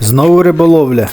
Знову риболовля.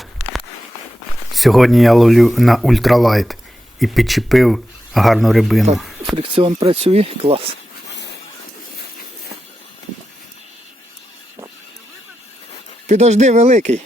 Сьогодні я ловлю на ультралайт і підчепив гарну рибину. Фрикціон працює, клас. Підожди великий.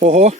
Ого.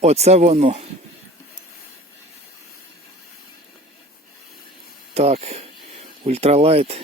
Оце воно. Так, ультралайт.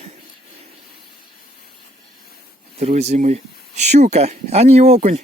Друзі мої. Щука, а ні окунь.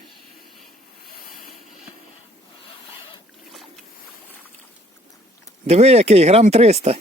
Диви який, грам 300.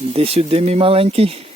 Іди сюди, мій маленький.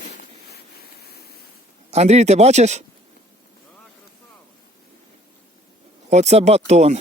Андрій, ти бачиш? Оце батон.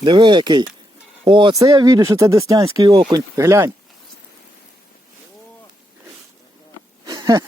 Диви який. О, це я вірю, що це деснянський окунь. Глянь.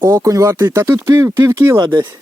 Окунь вартий. Та тут пів, пів кіла десь.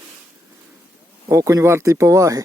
Окунь вартий поваги.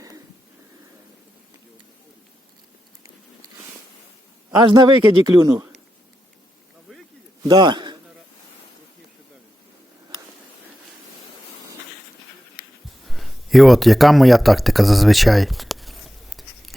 Аж на викиді клюнув. На викиді? Да. І от яка моя тактика зазвичай.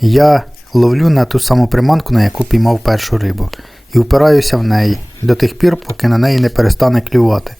Я ловлю на ту саму приманку, на яку піймав першу рибу, і впираюся в неї до тих пір, поки на неї не перестане клювати.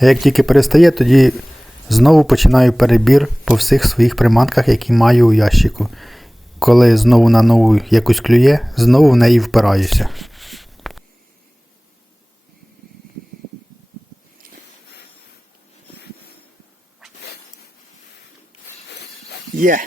А як тільки перестає, тоді знову починаю перебір по всіх своїх приманках, які маю у ящику. Коли знову на нову якусь клює, знову в неї впираюся. Є.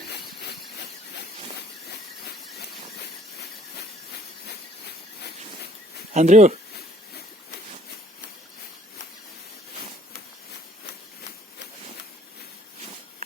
Андрю.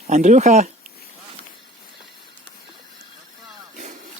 Андрюха.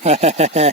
Хе-хе-хе.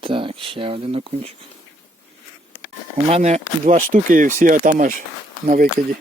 Так, ще один окунчик. У мене два штуки і всі отам аж на викиді.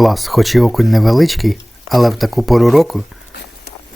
Клас, хоч і окунь невеличкий, але в таку пору року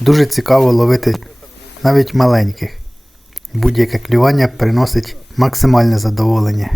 дуже цікаво ловити навіть маленьких. Будь-яке клювання приносить максимальне задоволення.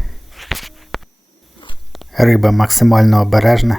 Риба максимально обережна,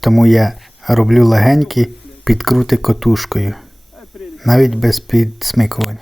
тому я роблю легенькі підкрути котушкою, навіть без підсмикувань.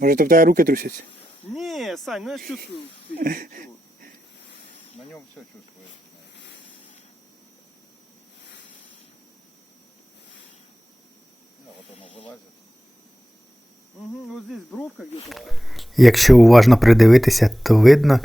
Може, то в тебе руки трусяться? Не, Сань, ну я ж чувствую. На нем все чувствуется. Да, вот оно вылазит. Угу, вот здесь бровка где-то. Якщо уважно придивитися, то видно,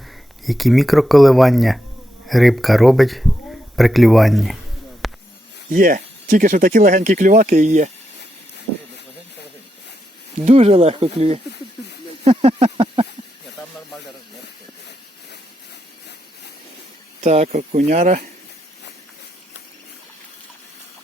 які мікроколивання рибка робить при клюванні. Є. Тільки що такі легенькі клюваки і є. Дуже легко клює. Так, окуняра.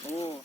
О.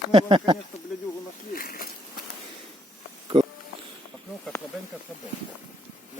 Вот мы наконец-то блядюгу нашли. Поклевка слабенько слабенько.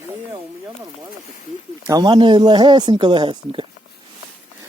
Не, у меня нормально, так. А в мене легесенько, легесенько.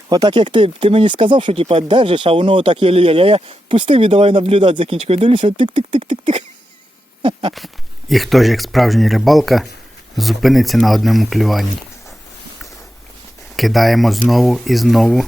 Отак як ти, ти мені сказав, що типа держиш, а воно отак єлі-єлі. А я пустив і давай наблюдати за кінчикою. Дивлюся, тик-тик-тик-тик-тик. І хто ж, як справжній рибалка, зупиниться на одному клюванні. Кидаємо знову і знову,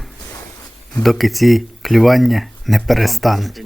доки ці клювання не перестануть.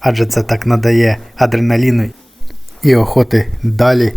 Адже це так надає адреналіну і охоти далі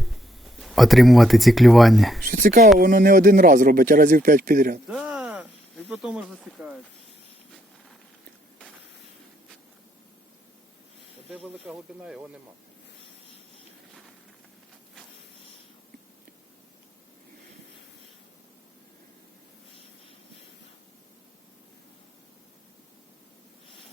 отримувати ці клювання. Що цікаво, воно не один раз робить, а разів п'ять підряд. Да, и потом аж засекает. Де велика глибина, його нема.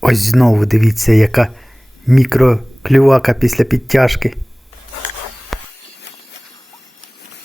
Ось знову дивіться, яка мікроклювака після підтяжки.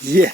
Є.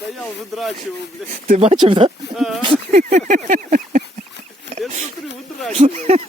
Да выдрачивал, блядь. Ти бачив, так? Да? Я смотрю, выдрачивает.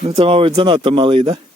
Ну це, мабуть, занадто малий, так? Да?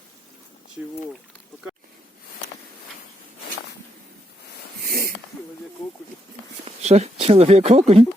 Що, чоловік окунь?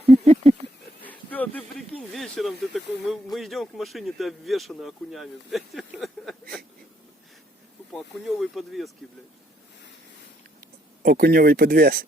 Пё, ты прикинь, вечером ты такой, мы, мы идем к машине, ты обвешана окунями, блядь. По окуневой подвеске, блядь. Окуньовий подвес.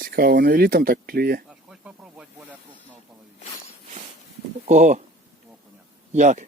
Цікаво, воно і літом так клює. Аж хочешь попробовать более крупного половить? Кого? Окуня. Як?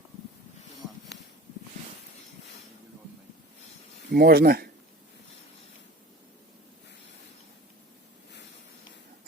Можна.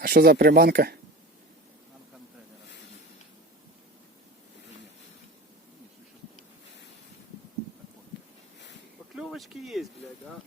А що за приманка? Нам контейнер. Поклевочки есть, блядь, а?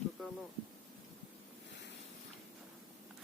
Что-то оно...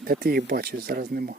Де ти їх бачиш? Зараз нема.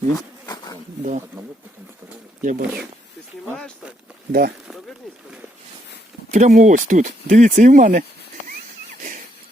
Ні? Да, я бачу. Ты снимаешь так? Да. Прямо ось тут. Дивіться, і в мене.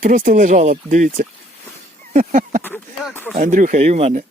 Просто лежала, дивіться. Андрюха, і в мене.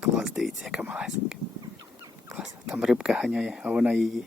Клас, дивіться, яка малесенька. Клас. Там рибка ганяє, а вона її.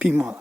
Піймала.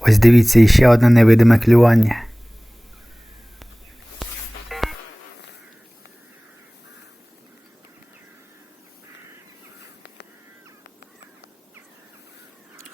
Ось дивіться, іще одне невидиме клювання.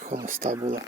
Холоста була.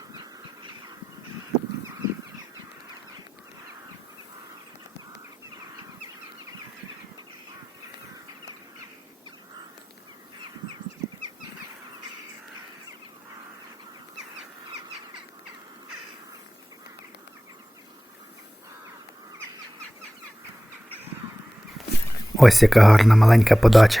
Ось яка гарна маленька подача.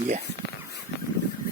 Є.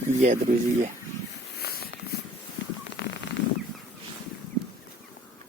Є, друзі, є.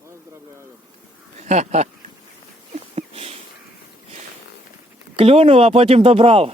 Поздравляю. Клюнув, а потім добрав.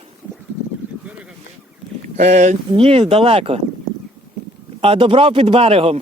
Е, ні, далеко. А добрав під берегом.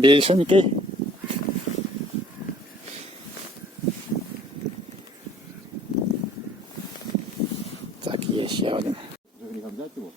Більшенький. Так, є ще один. взять его?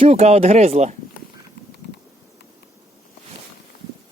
Щука отгризла.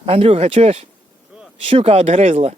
Андрюха, чуєш? Щука отгризла.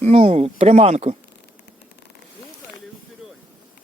Ну, приманку. Щука или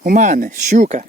У мене щука.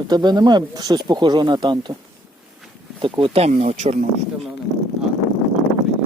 У тебе немає щось похожого на танту? Такого темного чорного. Темного нема. А, похоже є.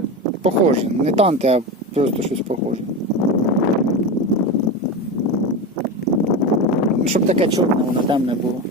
Похоже. Не танти, а просто щось похоже. Щоб таке чорне, воно темне було.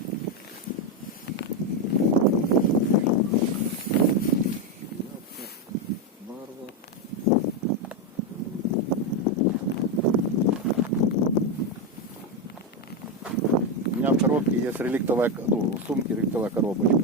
У меня в коробке есть реликтовая, ну, в сумке реликтовая коробочка.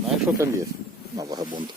Знаешь, что там есть? На вагабунт.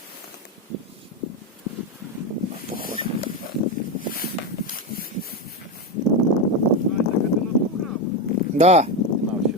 Да. На, вообще.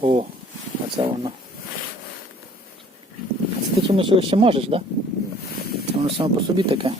О, оце воно. А Це ти чимось його ще можеш, так? Да? Воно само по собі таке.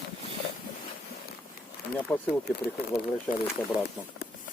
У меня посылки приход- возвращались обратно.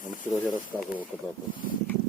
Он Сереге рассказывал когда-то.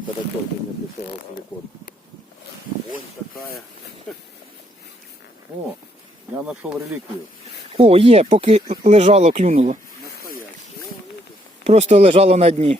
Когда только мне присылал силикон. Ой, такая. О, я нашел реликвию. О, є, поки лежало, клюнуло. Просто лежало на дні.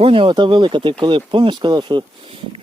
Поняв, та велика, ти коли пам'ятаєш, сказав, що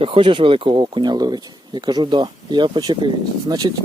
хочеш великого окуня ловити? Я кажу, да. Я почепив її. Значить,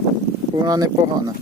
вона непогана.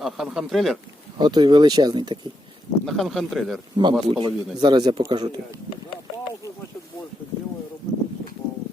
А хан-хан трейлер? Отой величезний такий. На хан-хан трейлер. Мабуть. Зараз я покажу тобі. Да, паузу, значит, больше делай, роби більше паузу.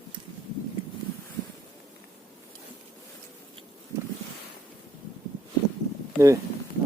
Диви.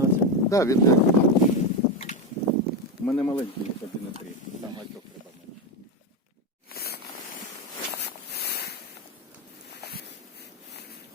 Оце. Да, він так. У мене маленький є 1,3. Там гачок треба менше.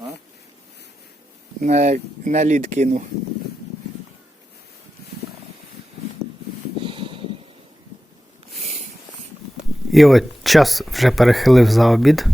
А? На, на лід кинув. І от час вже перехилив за обід.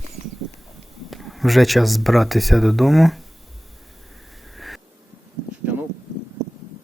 Вже час збиратися додому.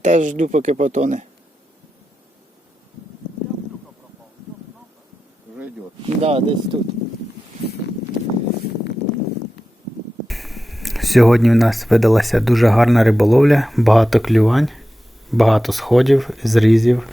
Теж жду, поки потоне. Йде. Да, десь тут. Сьогодні в нас видалася дуже гарна риболовля, багато клювань, багато сходів, зрізів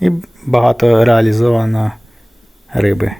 і багато реалізовано риби.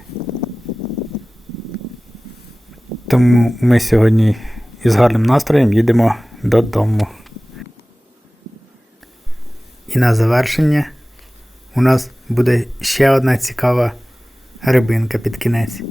Тому ми сьогодні із гарним настроєм їдемо додому. І на завершення у нас буде ще одна цікава рибинка під кінець.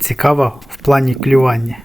Цікава в плані клювання.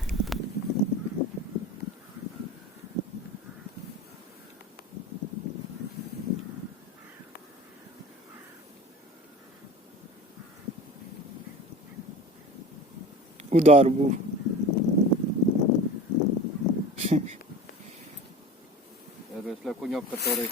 Удар був.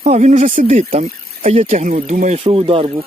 А, він уже сидить там, а я тягну, думаю, що удар був.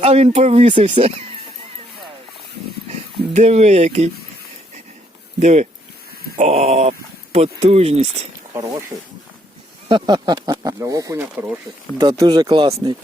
А він повісився. Диви який. Диви. О, потужність. хороший. Для окуня хороший. Да, дуже класний.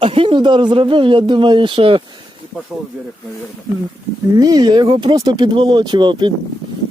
А він удар зробив, я думаю, що И пошел в берег, наверное. ні, я його просто підволочував, під,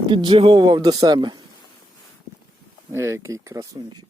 піджиговував до себе. Е, Який красунчик.